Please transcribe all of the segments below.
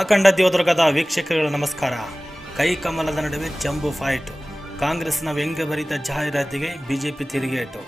ಅಖಂಡ ದೇವದುರ್ಗದ ವೀಕ್ಷಕರುಗಳ ನಮಸ್ಕಾರ. ಕೈ ಕಮಲದ ನಡುವೆ ಜಂಬು ಫೈಟ್ ಕಾಂಗ್ರೆಸ್ನ ವ್ಯಂಗ್ಯಭರಿತ ಜಾಹೀರಾತಿಗೆ ಬಿಜೆಪಿ ತಿರುಗೇಟು.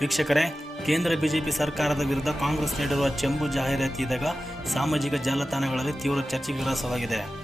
ವೀಕ್ಷಕರೇ, ಕೇಂದ್ರ ಬಿಜೆಪಿ ಸರ್ಕಾರದ ವಿರುದ್ಧ ಕಾಂಗ್ರೆಸ್ ನೀಡಿರುವ ಚೆಂಬು ಜಾಹೀರಾತಿದಾಗ ಸಾಮಾಜಿಕ ಜಾಲತಾಣಗಳಲ್ಲಿ ತೀವ್ರ ಚರ್ಚೆಗೆ ಗ್ರಾಸವಾಗಿದೆ.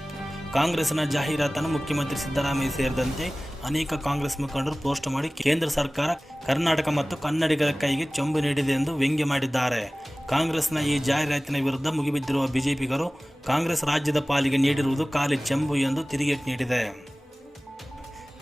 ಕಾಂಗ್ರೆಸ್ನ ಜಾಹೀರಾತನ್ನು ಮುಖ್ಯಮಂತ್ರಿ ಸಿದ್ದರಾಮಯ್ಯ ಸೇರಿದಂತೆ ಅನೇಕ ಕಾಂಗ್ರೆಸ್ ಮುಖಂಡರು ಪೋಸ್ಟ್ ಮಾಡಿ ಕೇಂದ್ರ ಸರ್ಕಾರ ಕರ್ನಾಟಕ ಮತ್ತು ಕನ್ನಡಿಗರ ಕೈಗೆ ಚೊಂಬು ನೀಡಿದೆ ಎಂದು ವ್ಯಂಗ್ಯ ಮಾಡಿದ್ದಾರೆ. ಕಾಂಗ್ರೆಸ್ನ ಈ ಜಾಹೀರಾತಿನ ವಿರುದ್ಧ ಮುಗಿಬಿದ್ದಿರುವ ಬಿಜೆಪಿಗರು ಕಾಂಗ್ರೆಸ್ ರಾಜ್ಯದ ಪಾಲಿಗೆ ನೀಡಿರುವುದು ಖಾಲಿ ಚೆಂಬು ಎಂದು ತಿರುಗೇಟು ನೀಡಿದೆ.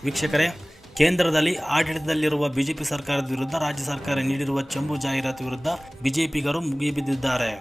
ವೀಕ್ಷಕರೇ, ಕೇಂದ್ರದಲ್ಲಿ ಆಡಳಿತದಲ್ಲಿರುವ ಬಿಜೆಪಿ ಸರ್ಕಾರದ ವಿರುದ್ಧ ರಾಜ್ಯ ಸರ್ಕಾರ ನೀಡಿರುವ ಚೆಂಬು ಜಾಹೀರಾತು ವಿರುದ್ಧ ಬಿಜೆಪಿಗರು ಮುಗಿಬಿದ್ದಿದ್ದಾರೆ.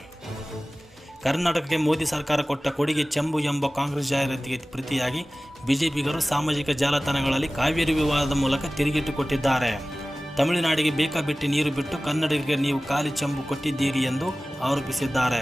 ಕರ್ನಾಟಕಕ್ಕೆ ಮೋದಿ ಸರ್ಕಾರ ಕೊಟ್ಟ ಕೊಡುಗೆ ಚೆಂಬು ಎಂಬ ಕಾಂಗ್ರೆಸ್ ಜಾಹೀರಾತಿಗೆ ಪ್ರತಿಯಾಗಿ ಬಿಜೆಪಿಗರು ಸಾಮಾಜಿಕ ಜಾಲತಾಣಗಳಲ್ಲಿ ಕಾವೇರಿ ವಿವಾದದ ಮೂಲಕ ತಿರುಗಿಟ್ಟುಕೊಟ್ಟಿದ್ದಾರೆ. ತಮಿಳುನಾಡಿಗೆ ಬೇಕಾಬಿಟ್ಟಿ ನೀರು ಬಿಟ್ಟು ಕನ್ನಡಿಗರಿಗೆ ನೀವು ಖಾಲಿ ಚೆಂಬು ಕೊಟ್ಟಿದ್ದೀರಿ ಎಂದು ಆರೋಪಿಸಿದ್ದಾರೆ.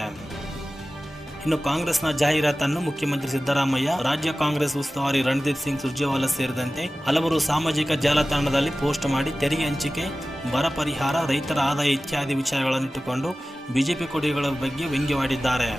ಇನ್ನು ಕಾಂಗ್ರೆಸ್ನ ಜಾಹೀರಾತನ್ನು ಮುಖ್ಯಮಂತ್ರಿ ಸಿದ್ದರಾಮಯ್ಯ, ರಾಜ್ಯ ಕಾಂಗ್ರೆಸ್ ಉಸ್ತುವಾರಿ ರಣದೀಪ್ ಸಿಂಗ್ ಸುರ್ಜೇವಾಲಾ ಸೇರಿದಂತೆ ಹಲವರು ಸಾಮಾಜಿಕ ಜಾಲತಾಣದಲ್ಲಿ ಪೋಸ್ಟ್ ಮಾಡಿ ತೆರಿಗೆ ಹಂಚಿಕೆ, ಬರ ಪರಿಹಾರ, ರೈತರ ಆದಾಯ ಇತ್ಯಾದಿ ವಿಚಾರಗಳನ್ನಿಟ್ಟುಕೊಂಡು ಬಿಜೆಪಿ ಕೊಡುಗೆಗಳ ಬಗ್ಗೆ ವ್ಯಂಗ್ಯವಾಡಿದ್ದಾರೆ.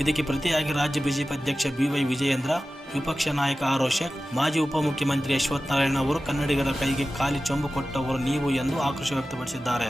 ಇದಕ್ಕೆ ಪ್ರತಿಯಾಗಿ ರಾಜ್ಯ ಬಿಜೆಪಿ ಅಧ್ಯಕ್ಷ ಬಿವೈ ವಿಜಯೇಂದ್ರ, ವಿಪಕ್ಷ ನಾಯಕ ಆರ್ ರೋಷಕ್ ಮಾಜಿ ಉಪಮುಖ್ಯಮಂತ್ರಿ ಅಶ್ವಥ್ ನಾರಾಯಣ ಅವರು ಕನ್ನಡಿಗರ ಕೈಗೆ ಖಾಲಿ ಚೊಂಬು ಕೊಟ್ಟವರು ನೀವು ಎಂದು ಆಕ್ರೋಶ ವ್ಯಕ್ತಪಡಿಸಿದ್ದಾರೆ.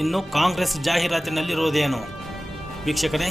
ಇನ್ನು ಕಾಂಗ್ರೆಸ್ ಜಾಹೀರಾತಿನಲ್ಲಿರುವುದೇನು ವೀಕ್ಷಕರೇ,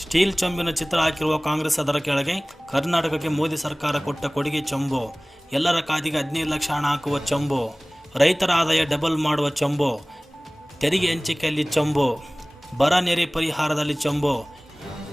ಸ್ಟೀಲ್ ಚೊಂಬಿನ ಚಿತ್ರ ಹಾಕಿರುವ ಕಾಂಗ್ರೆಸ್ ಅದರ ಕೆಳಗೆ ಕರ್ನಾಟಕಕ್ಕೆ ಮೋದಿ ಸರ್ಕಾರ ಕೊಟ್ಟ ಕೊಡುಗೆ ಚೊಂಬು. ಎಲ್ಲರ ಖಾತೆಗೆ ಹದಿನೈದು ಲಕ್ಷ ಹಣ ಹಾಕುವ ಚೊಂಬು. ರೈತರ ಆದಾಯ ಡಬಲ್ ಮಾಡುವ ಚೊಂಬು. ತೆರಿಗೆ ಹಂಚಿಕೆಯಲ್ಲಿ ಚೊಂಬು. ಬರ ನೆರೆ ಪರಿಹಾರದಲ್ಲಿ ಚೊಂಬು.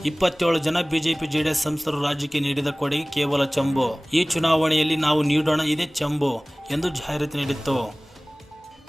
ಇಪ್ಪತ್ತೇಳು ಜನ ಬಿಜೆಪಿ ಜೆಡಿಎಸ್ ಸಂಸದರು ರಾಜ್ಯಕ್ಕೆ ನೀಡಿದ ಕೊಡುಗೆ ಕೇವಲ ಚಂಬು. ಈ ಚುನಾವಣೆಯಲ್ಲಿ ನಾವು ನೀಡೋಣ, ಇದೇ ಚಂಬು ಎಂದು ಜಾಹೀರಾತು ನೀಡಿತ್ತು.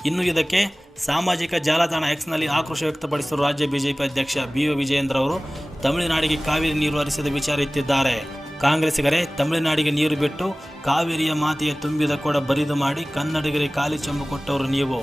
ಇನ್ನು ಇದಕ್ಕೆ ಸಾಮಾಜಿಕ ಜಾಲತಾಣ ಎಕ್ಸ್ನಲ್ಲಿ ಆಕ್ರೋಶ ವ್ಯಕ್ತಪಡಿಸಿರುವ ರಾಜ್ಯ ಬಿಜೆಪಿ ಅಧ್ಯಕ್ಷ ಬಿ ವಿ ವಿಜಯೇಂದ್ರ ಅವರು ತಮಿಳುನಾಡಿಗೆ ಕಾವೇರಿ ನೀರು ಹರಿಸಿದ ವಿಚಾರ ಎತ್ತಿದ್ದಾರೆ ಕಾಂಗ್ರೆಸ್ಸಿಗರೇ, ತಮಿಳುನಾಡಿಗೆ ನೀರು ಬಿಟ್ಟು ಕಾವೇರಿಯ ಮಾತೆಯ ತುಂಬಿದ ಕೂಡ ಬರಿದು ಮಾಡಿ ಕನ್ನಡಿಗರಿಗೆ ಖಾಲಿ ಚೆಂಬು ಕೊಟ್ಟವರು ನೀವು.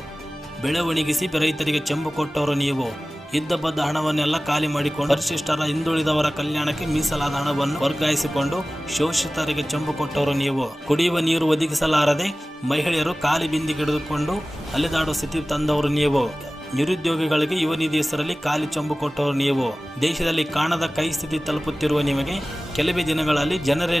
ಬೆಳವಣಿಗೆಸಿ ರೈತರಿಗೆ ಚೆಂಬು ಕೊಟ್ಟವರು ನೀವು. ಇದ್ದ ಬದ್ದ ಹಣವನ್ನೆಲ್ಲ ಖಾಲಿ ಮಾಡಿಕೊಂಡು ಪರಿಶಿಷ್ಟರ ಹಿಂದುಳಿದವರ ಕಲ್ಯಾಣಕ್ಕೆ ಮೀಸಲಾದ ಹಣವನ್ನು ವರ್ಗಾಯಿಸಿಕೊಂಡು ಶೋಷಿತರಿಗೆ ಚಂಬು ಕೊಟ್ಟವರು ನೀವು. ಕುಡಿಯುವ ನೀರು ಒದಗಿಸಲಾರದೆ ಮಹಿಳೆಯರು ಖಾಲಿ ಬಿಂದಿ ಹಿಡಿದುಕೊಂಡು ಅಲೆದಾಡುವ ಸ್ಥಿತಿ ತಂದವರು ನೀವು. ನಿರುದ್ಯೋಗಿಗಳಿಗೆ ಯುವ ನಿಧಿ ಹೆಸರಲ್ಲಿ ಖಾಲಿ ಚಂಬು ಕೊಟ್ಟವರು ನೀವು. ದೇಶದಲ್ಲಿ ಕಾಣದ ಕೈ ಸ್ಥಿತಿ ತಲುಪುತ್ತಿರುವ ನಿಮಗೆ ಕೆಲವೇ ದಿನಗಳಲ್ಲಿ ಜನರೇ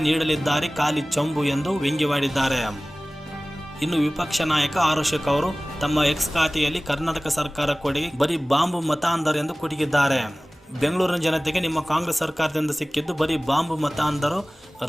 ನೀಡಲಿದ್ದಾರೆ ಖಾಲಿ ಚಂಬು ಎಂದು ವ್ಯಂಗ್ಯವಾಡಿದ್ದಾರೆ. ಇನ್ನು ವಿಪಕ್ಷ ನಾಯಕ ಆರೋಶಕ್ ಅವರು ತಮ್ಮ ಎಕ್ಸ್ ಖಾತೆಯಲ್ಲಿ ಕರ್ನಾಟಕ ಸರ್ಕಾರ ಕೊಡುಗೆ, ಬರೀ ಬಾಂಬ್ ಮತಾಂಧರು ಎಂದು ಕುಟುಕಿದ್ದಾರೆ ಬೆಂಗಳೂರಿನ ಜನತೆಗೆ ನಿಮ್ಮ ಕಾಂಗ್ರೆಸ್ ಸರ್ಕಾರದಿಂದ ಸಿಕ್ಕಿದ್ದು ಬರೀ ಬಾಂಬ್ ಮತಾಂಧರು.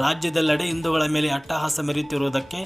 ರಾಜ್ಯದೆಲ್ಲೆಡೆ ಹಿಂದೂಗಳ ಮೇಲೆ ಅಟ್ಟಹಾಸ ಮೆರೆಯುತ್ತಿರುವುದಕ್ಕೆ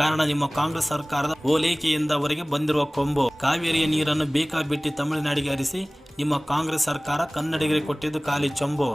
ಕಾರಣ ನಿಮ್ಮ ಕಾಂಗ್ರೆಸ್ ಸರ್ಕಾರದ ಓಲೈಕೆಯಿಂದ ಅವರಿಗೆ ಬಂದಿರುವ ಕೊಂಬು. ಕಾವೇರಿಯ ನೀರನ್ನು ಬೇಕಾಬಿಟ್ಟಿ ತಮಿಳುನಾಡಿಗೆ ಹರಿಸಿ ನಿಮ್ಮ ಕಾಂಗ್ರೆಸ್ ಸರ್ಕಾರ ಕನ್ನಡಿಗರಿಗೆ ಕೊಟ್ಟಿದ್ದು ಖಾಲಿ ಚೊಂಬು.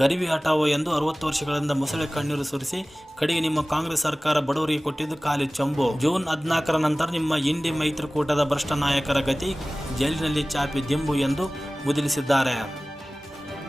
ಗರಿಬಿ ಹಟಾವೋ ಎಂದು ಅರವತ್ತು ವರ್ಷಗಳಿಂದ ಮೊಸಳೆ ಕಣ್ಣೀರು ಸುರಿಸಿ, ಕಡೆಗೆ ನಿಮ್ಮ ಕಾಂಗ್ರೆಸ್ ಸರ್ಕಾರ ಬಡವರಿಗೆ ಕೊಟ್ಟಿದ್ದು ಖಾಲಿ ಚಂಬು. ಜೂನ್ ಹದಿನಾಲ್ಕರ ನಂತರ ನಿಮ್ಮ ಇಂಡಿ ಮೈತ್ರಿಕೂಟದ ಭ್ರಷ್ಟ ನಾಯಕರ ಗತಿ ಜೈಲಿನಲ್ಲಿ ಚಾಪಿ ದಿಂಬು ಎಂದು ಮುದಿಲಿಸಿದ್ದಾರೆ.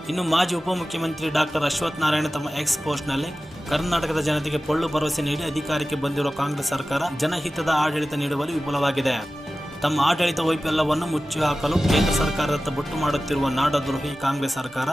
ಇನ್ನು ಮಾಜಿ ಉಪಮುಖ್ಯಮಂತ್ರಿ ಡಾಕ್ಟರ್ ಅಶ್ವಥ್ ನಾರಾಯಣ ತಮ್ಮ ಎಕ್ಸ್ ಪೋಸ್ಟ್ನಲ್ಲಿ, ಕರ್ನಾಟಕದ ಜನತೆಗೆ ಪೊಳ್ಳು ಭರವಸೆ ನೀಡಿ ಅಧಿಕಾರಕ್ಕೆ ಬಂದಿರುವ ಕಾಂಗ್ರೆಸ್ ಸರ್ಕಾರ ಜನಹಿತದ ಆಡಳಿತ ನೀಡುವಲ್ಲಿ ವಿಫಲವಾಗಿದೆ. ತಮ್ಮ ಆಡಳಿತ ವೈಫಲ್ಯವನ್ನು ಮುಚ್ಚಿ ಹಾಕಲು ಕೇಂದ್ರ ಸರ್ಕಾರದತ್ತ ಬೊಟ್ಟು ಮಾಡುತ್ತಿರುವ ನಾಡದ್ರೋಹಿ ಕಾಂಗ್ರೆಸ್ ಸರ್ಕಾರ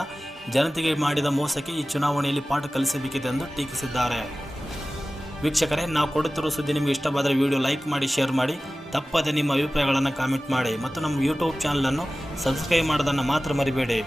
ಜನತೆಗೆ ಮಾಡಿದ ಮೋಸಕ್ಕೆ ಈ ಚುನಾವಣೆಯಲ್ಲಿ ಪಾಠ ಕಲಿಸಬೇಕಿದೆ ಎಂದು ಟೀಕಿಸಿದ್ದಾರೆ. ವೀಕ್ಷಕರೇ, ನಾವು ಕೊಡುತ್ತಿರುವ ಸುದ್ದಿ ನಿಮಗೆ ಇಷ್ಟವಾದರೆ ವಿಡಿಯೋ ಲೈಕ್ ಮಾಡಿ, ಶೇರ್ ಮಾಡಿ. ತಪ್ಪದೆ ನಿಮ್ಮ ಅಭಿಪ್ರಾಯಗಳನ್ನು ಕಾಮೆಂಟ್ ಮಾಡಿ. ಮತ್ತು ನಮ್ಮ ಯೂಟ್ಯೂಬ್ ಚಾನಲನ್ನು ಸಬ್ಸ್ಕ್ರೈಬ್ ಮಾಡೋದನ್ನು ಮಾತ್ರ ಮರಿಬೇಡಿ.